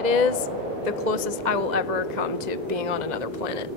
it is, the closest I will ever come to being on another planet.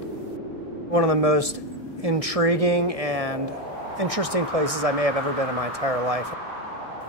One of the most intriguing and interesting places I may have ever been in my entire life.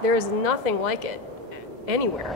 There is nothing like it anywhere.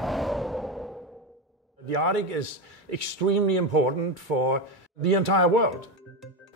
The Arctic is extremely important for the entire world.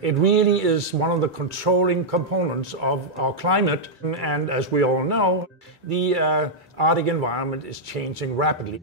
It really is one of the controlling components of our climate. And as we all know, the uh, Arctic environment is changing rapidly.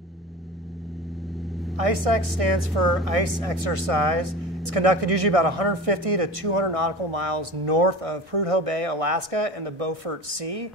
ICEX stands for Ice Exercise. It's conducted usually about 150 to 200 nautical miles north of Prudhoe Bay, Alaska, and the Beaufort Sea.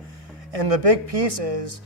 And the big piece is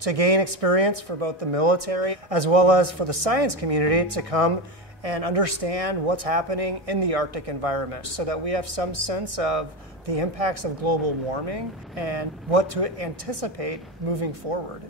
to gain experience for both the military as well as for the science community to come and understand what's happening in the Arctic environment so that we have some sense of the impacts of global warming and what to anticipate moving forward.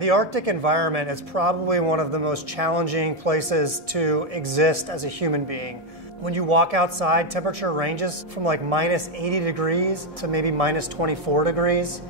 The Arctic environment is probably one of the most challenging places to exist as a human being. When you walk outside, temperature ranges from like minus 80 degrees to maybe minus 24 degrees.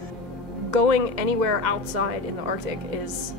Going anywhere outside in the Arctic is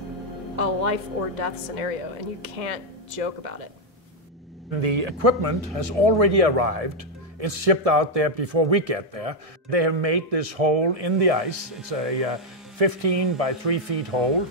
a life or death scenario, and you can't joke about it. The equipment has already arrived. It's shipped out there before we get there. They have made this hole in the ice. It's a uh, 15 by 3 feet hole.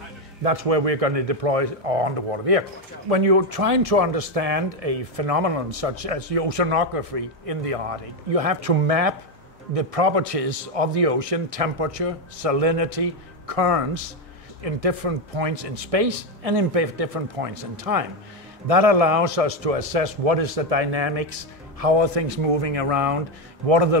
That's where we're going to deploy our underwater vehicle. When you're trying to understand a phenomenon such as the oceanography in the Arctic, you have to map the properties of the ocean temperature, salinity, currents in different points in space and in different points in time. That allows us to assess what is the dynamics, how are things moving around, what are the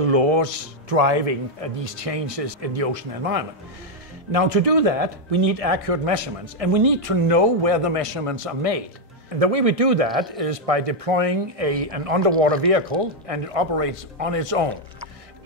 laws driving uh, these changes in the ocean environment. Now, to do that, we need accurate measurements and we need to know where the measurements are made. And the way we do that is by deploying a, an underwater vehicle and it operates on its own.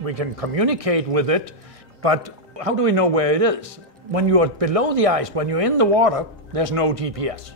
We can communicate with it, but how do we know where it is? When you're below the ice, when you're in the water, there's no GPS.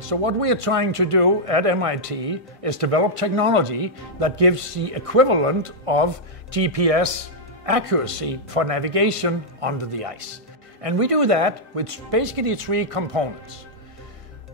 So, what we are trying to do at MIT is develop technology that gives the equivalent of GPS accuracy for navigation under the ice. And we do that with basically three components.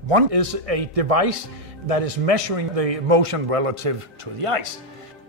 One is a device that is measuring the motion relative to the ice.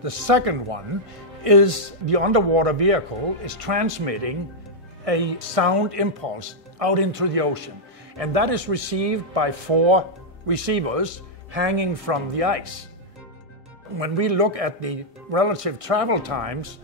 The second one is the underwater vehicle is transmitting a sound impulse out into the ocean and that is received by four receivers hanging from the ice. When we look at the relative travel times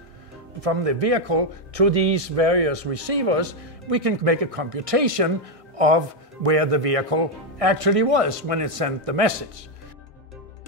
from the vehicle to these various receivers, we can make a computation of where the vehicle actually was when it sent the message.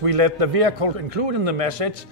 We let the vehicle include in the message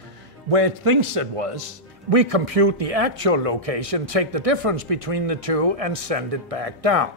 where it thinks it was. We compute the actual location, take the difference between the two, and send it back down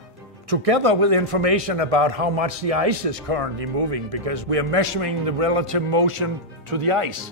together with information about how much the ice is currently moving because we are measuring the relative motion to the ice.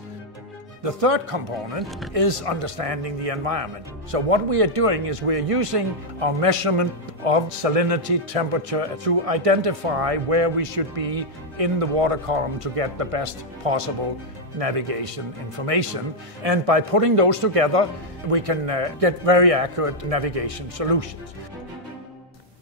The third component is understanding the environment. So, what we are doing is we're using our measurement of salinity, temperature to identify where we should be in the water column to get the best possible navigation information. And by putting those together, we can uh, get very accurate navigation solutions.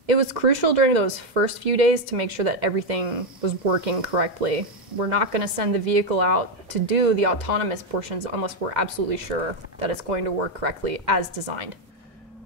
It was crucial during those first few days to make sure that everything was working correctly. We're not going to send the vehicle out to do the autonomous portions unless we're absolutely sure that it's going to work correctly as designed.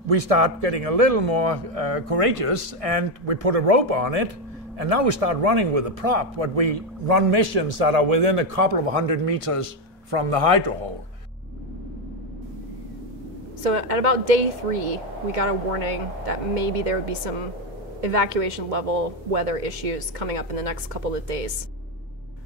We start getting a little more uh, courageous and we put a rope on it and now we start running with the prop, but we run missions that are within a couple of hundred meters from the hydro hole. So at about day three, we got a warning that maybe there would be some evacuation level weather issues coming up in the next couple of days.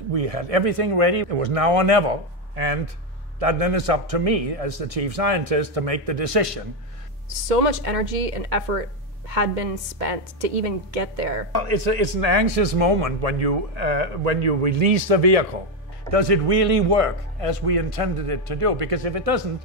We had everything ready. It was now or never. And that then it's up to me as the chief scientist to make the decision. So much energy and effort had been spent to even get there. Well, it's, a, it's an anxious moment when you, uh, when you release the vehicle. Does it really work as we intended it to do? Because if it doesn't,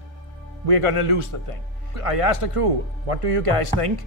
we're going to lose the thing. I asked the crew, what do you guys think?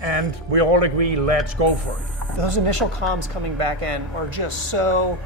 And we all agree, let's go for it. Those initial comms coming back in are just so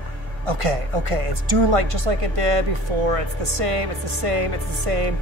okay, okay, it's doing like just like it did before. It's the same, it's the same, it's the same.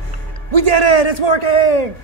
We did it, it's working!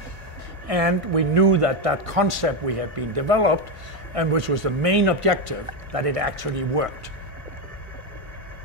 And we knew that that concept we had been developed and which was the main objective, that it actually worked.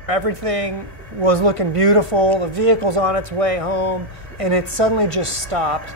Everything was looking beautiful, the vehicle's on its way home, and it suddenly just stopped.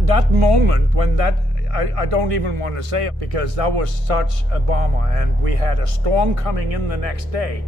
That moment when that, I, I don't even want to say it because that was such a bummer, and we had a storm coming in the next day.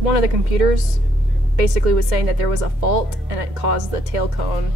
One of the computers basically was saying that there was a fault and it caused the tail cone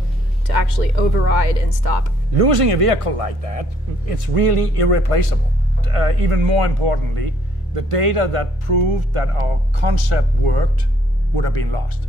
to actually override and stop. Losing a vehicle like that, it's really irreplaceable. Uh, even more importantly, the data that proved that our concept worked would have been lost.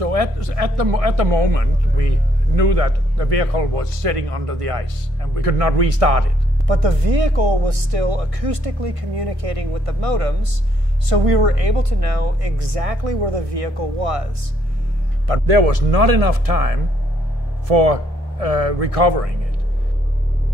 So at, at, the, at the moment, we knew that the vehicle was sitting under the ice and we could not restart it. But the vehicle was still acoustically communicating with the modems, so we were able to know exactly where the vehicle was. But there was not enough time for uh, recovering it.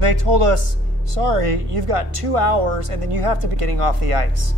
They told us, sorry, you've got two hours and then you have to be getting off the ice.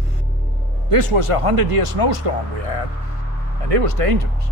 This was a 100 year snowstorm we had, and it was dangerous.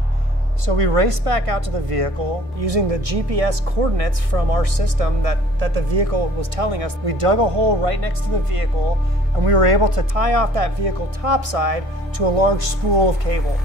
So we raced back out to the vehicle using the GPS coordinates from our system that, that the vehicle was telling us. We dug a hole right next to the vehicle and we were able to tie off that vehicle topside to a large spool of cable.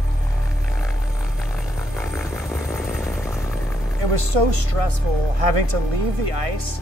It was so stressful having to leave the ice.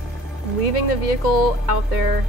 Leaving the vehicle out there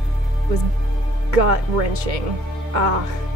was gut wrenching. Ah.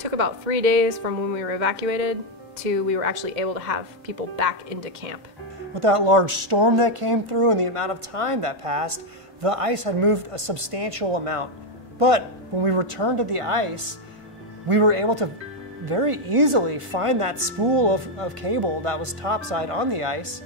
Took about three days from when we were evacuated to we were actually able to have people back into camp. With that large storm that came through and the amount of time that passed, the ice had moved a substantial amount. But when we returned to the ice, we were able to very easily find that spool of, of cable that was topside on the ice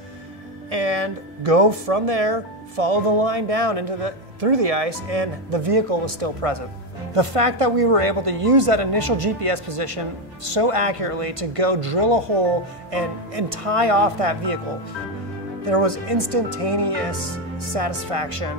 and go from there, follow the line down into the through the ice, and the vehicle was still present. The fact that we were able to use that initial GPS position so accurately to go drill a hole and, and tie off that vehicle, there was instantaneous satisfaction.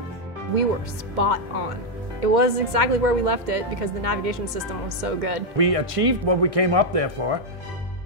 We were spot on. It was exactly where we left it because the navigation system was so good. We achieved what we came up there for.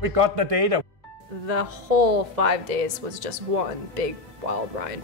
We got the data. The whole five days was just one big wild ride.